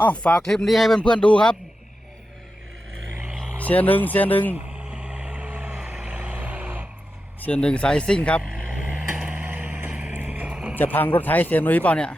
เอาฝากคลิปนี้ให้เพื่อนๆดูครับ เสียหนึ่งเสียหนึ่งเสียหนึ่งสายซิ่งครับ จะพังรถไถเสียหนุ่ยเปล่าเนี่ย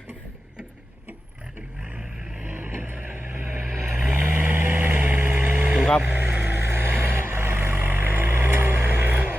ดูครับ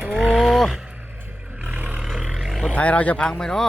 โอ้คนไทยเราจะพังไหมเนาะ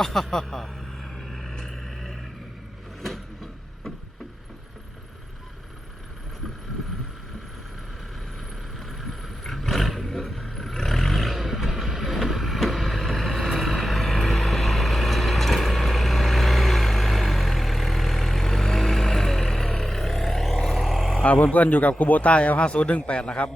เพื่อนๆอยู่กับคูโบต้า L5018 นะครับ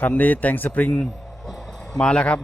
คันนี้แต่งสปริงมาแล้วครับ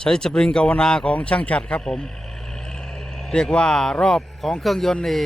ใช้สปริงกาวนาของช่างฉัดครับผม เรียกว่ารอบของเครื่องยนต์นี่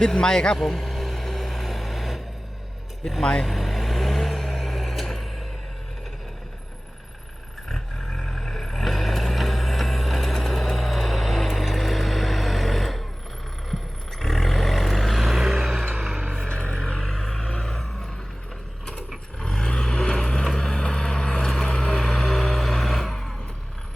บิดไม้ครับผม บิดไม้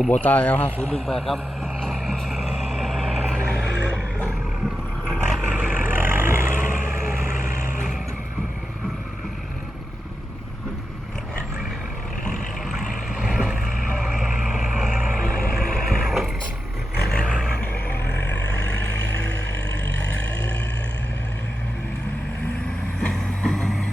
của bộ tài LH 035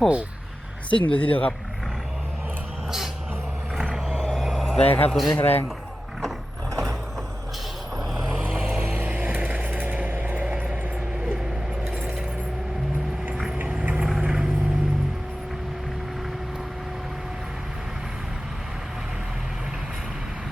โอ้โหซิ่งเลยทีเดียวครับ แรงครับตัวนี้แรง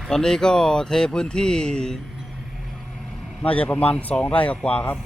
ตอนนี้ก็เทพื้นที่ น่าจะประมาณสองไร่กว่าครับ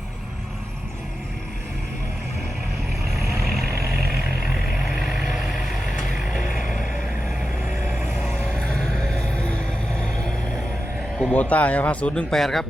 โบต้าเอลห้าศูนย์หนึ่งแปดครับ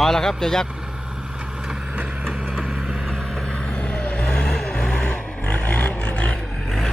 มาแล้วครับจะยัก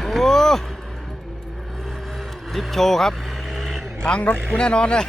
โอ้ดิฟโชครับทางรถกูแน่นอนเลย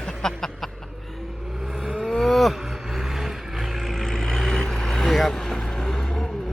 นี่ครับ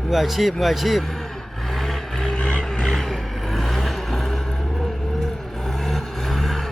เมื่อาชีพเมื่อาชีพ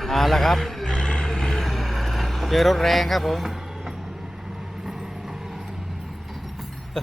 เอาล้วครับเจอรถแรงครับผม เอ๊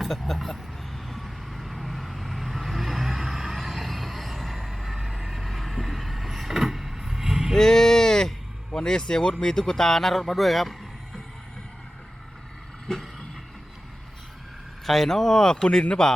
วันนี้เสียวุฒิมีตุ๊กตาหน้ารถมาด้วยครับ ใครเนาะคุณนินหรือเปล่า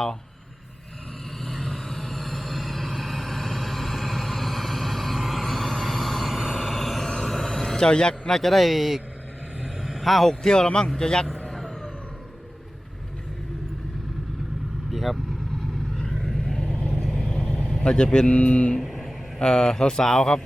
เจ้ายักษ์น่าจะได้ห้าหกเที่ยวแล้วมั้งเจ้ายักษ์ ดีครับเราจะเป็นสาวๆครับ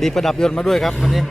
ดีประดับยนต์มาด้วยครับวันนี้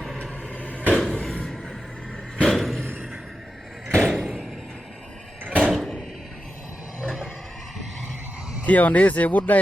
เที่ยวนี้เสียวุฒิได้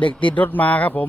เด็กติดรถมาครับผม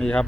นี่ครับ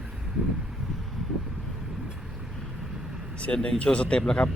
เสียนหนึ่งโชว์สเต็ปแล้วครับ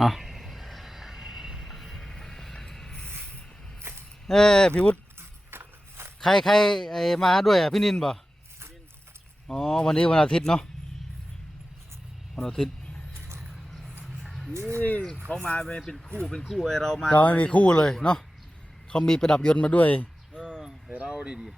อะเอ้ยพี่วุฒิใครใครไอมาด้วยอะพี่นินบ่อ๋อ วันนี้วันอาทิตย์เนาะ วันอาทิตย์นี่เขามาเป็นคู่เป็นคู่ไอเรามาเราไม่มีคู่เลยเนาะเขามีประดับยนต์มาด้วย เออไอเราดีดี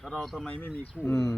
แล้วเราทำไมไม่มีคู่อืม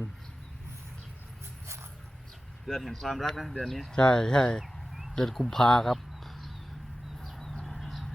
เดือนแห่งความรักนะเดือนนี้ ใช่ใช่เดือนกุมภาครับ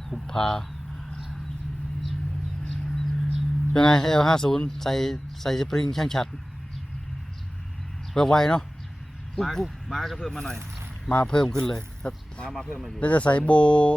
กุมภาเป็นไง L ห้าศูนย์ใส่ใส่สปริงช่างฉัดเพื่อไวเนาะ ปุ๊บมาปุ๊บมาก็เพิ่มมาหน่อย มาเพิ่มขึ้นเลยแล้วมามาเพิ่มมาอยู่แล้วจะใส่โบ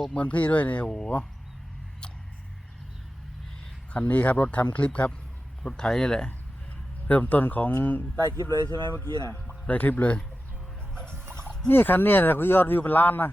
เหมือนพี่ด้วยเนี่ยโอ้โหคันนี้ครับรถทำคลิปครับ รถไถนี่แหละ เริ่มต้นของได้คลิปเลยใช่ไหมเมื่อกี้น่ะได้คลิปเลย นี่คันเนี้แหละคือยอดวิวเป็นล้านนะ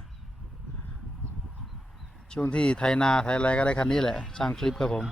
ช่วงที่ไทยนาไทยอะไรก็ได้คันนี้แหละ สร้างคลิปครับผม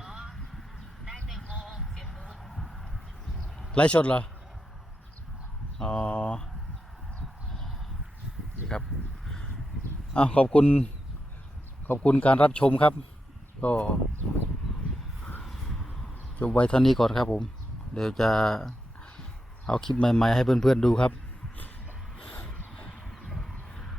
ไลฟ์สดเหรออ๋อนี่ ครับอ้าวขอบคุณ ขอบคุณการรับชมครับ ก็จบไว้เท่านี้ก่อนครับผม เดี๋ยวจะเอาคลิปใหม่ ๆ ให้เพื่อนๆดูครับ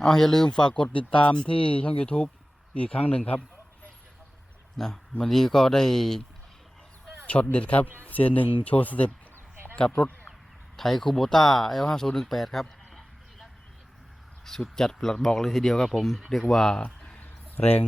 เอาอย่าลืมฝากกดติดตามที่ช่อง YouTube อีกครั้งหนึ่งครับนะวันนี้ก็ได้ช็อตเด็ดครับ เสียหนึ่งโชว์สเต็ป กับรถไถคูโบต้า L5018 ครับ สุดจัดปลัดบอกเลยทีเดียวครับผมเรียกว่าแรง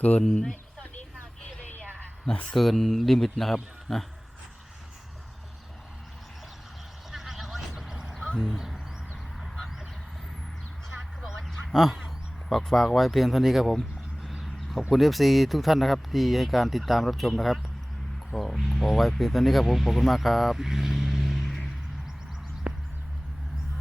เกินนะเกินลิมิตนะครับนะอืมอะฝากฝากไว้เพียงเท่านี้ครับผม ขอบคุณ FC ทุกท่านนะครับ ที่ให้การติดตามรับชมนะครับ ขอขอไว้เพียงเท่านี้ครับผมขอบคุณมากครับ